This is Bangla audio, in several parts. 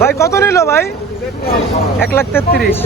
ভাই কত নিল ভাই? এক লাখ তেত্রিশ।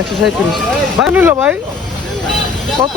একশো সাঁত্রিশ ভাই নিল ভাই। কত?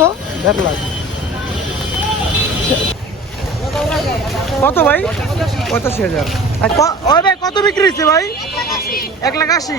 এক লাখ। কত ভাই? পঁচাশি হাজার। ওই ভাই কত বিক্রি হচ্ছে ভাই? এক লাখ আশি।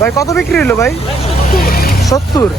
ভাই কত বিক্রি হলো ভাই? সত্তর।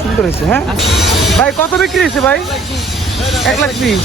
সুন্দর হয়েছে হ্যাঁ? ভাই কত বিক্রি হয়েছে ভাই? এক লাখ বিশ।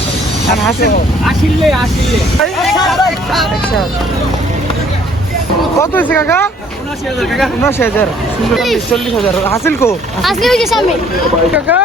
আর হাসিল আসিলে আসিলে? আচ্ছা। কত হয়েছে কাকা? উনআশি হাজার। চল্লিশ হাজার। হাসিল কো? কাকা?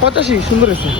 পঁচাশি সুন্দর হয়েছে।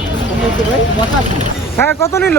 হ্যাঁ কত নিল?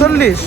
চল্লিশ।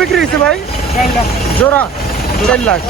বিক্রি হয়েছে ভাই? জোড়া চার লাখ।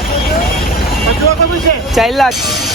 চার লাখ।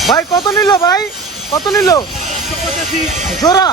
ভাই কত নিল ভাই? কত নিল? জোড়া?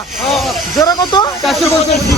জোড়া কত? চারশো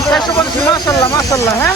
চারশো পঞ্চাশ মাসাল্লাহ মাসাল্লাহ হ্যাঁ?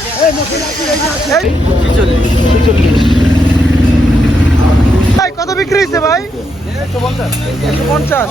ভাই, কত বিক্রি হয়েছে ভাই? পঞ্চাশ।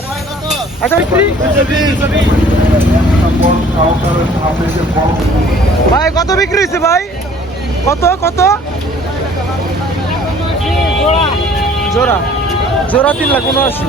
আচ্ছা বিক্রি? ভাই, কত বিক্রি হয়েছে ভাই? কত কত? জোড়া। জোড়া তিন লাখ উনআশি।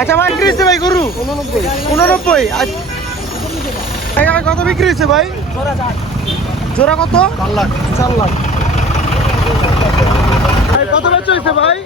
আচ্ছা ভাই বিক্রি হয়েছে ভাই গরু? উননব্বই। উননব্বই আচ্ছা। কত বিক্রি হয়েছে ভাই? জোড়া কত? চার লাখ। চার লাখ। ভাই, কত বেচা হয়েছে ভাই?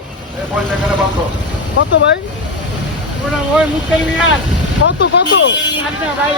কত ভাই? কত কত? আচ্ছা ভাই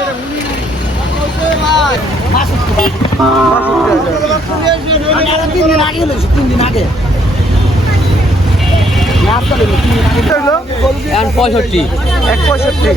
তিন দিন আগে তিন দিন আগে। পঁয়ষট্টি। এক পঁয়ষট্টি।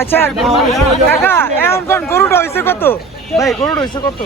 আচ্ছা কাকা এখন কোন গরুটা হয়েছে কত? ভাই গরুটা হয়েছে কত?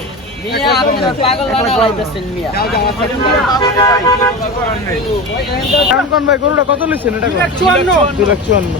ভাই গরুটা কত নিচ্ছেন এটা? চুয়ান্ন। দুই লাখ চুয়ান্ন।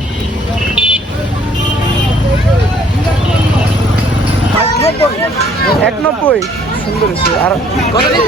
এক নব্বই। সুন্দর আর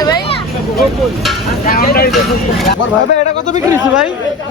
ভাই? ভাই এটা কত বিক্রি হচ্ছে ভাই?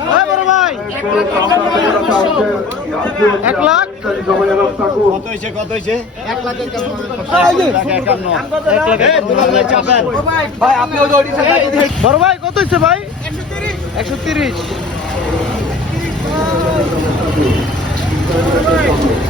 ভাই বড় ভাই। এক লাখ। কত হয়েছে কত হয়েছে? এক লাখ ভাই আপনি বড় ভাই কত হচ্ছে ভাই? একশো তিরিশ।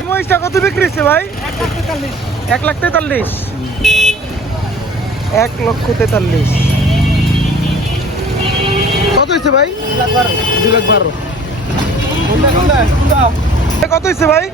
মহিষটা কত বিক্রি হচ্ছে ভাই? এক লাখ তেতাল্লিশ। এক লক্ষ তেতাল্লিশ। কত হয়েছে ভাই? দুই লাখ বারো। কত হয়েছে ভাই?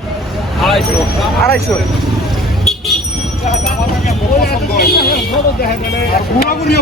আড়াইশো।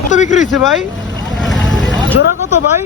কত বিক্রি হচ্ছে ভাই? জোড়া কত ভাই?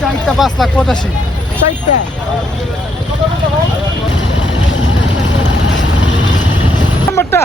চারটা পাঁচ লাখ পঁচাশি। চারটা নাম্বারটা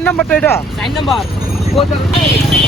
চার নাম্বারটা এটা? চার নাম্বার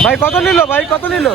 ভাই কত নিল? ভাই কত নিল?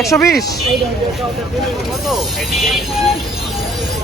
একশো বিশ?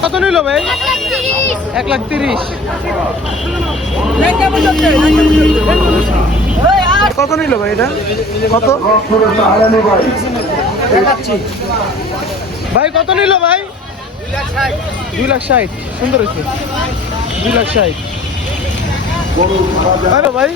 কত নিল ভাই? এক লাখ তিরিশ। কত নিল ভাই এটা? কত? ভাই কত নিল ভাই? দুই লাখ ষাট। সুন্দর হয়েছে। দুই লাখ ষাট। ভাই।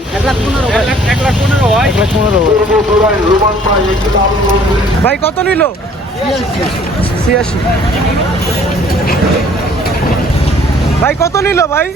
ভাই। কত নিল? ছিয়াশি। ভাই কত নিল ভাই?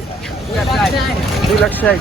দুই লাখ ষাট।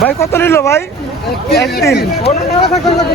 ভাই কত নিল ভাই? এক তিন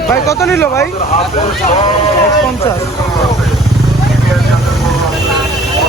ভাই কত নিল ভাই? পঞ্চাশ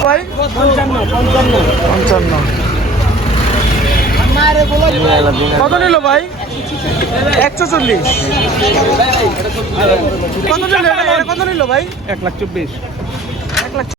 ভাই পঞ্চান্ন পঞ্চান্ন। পঞ্চান্ন। কত নিল ভাই? একশো চল্লিশ। কত নিল? ভাই? এক লাখ চব্বিশ।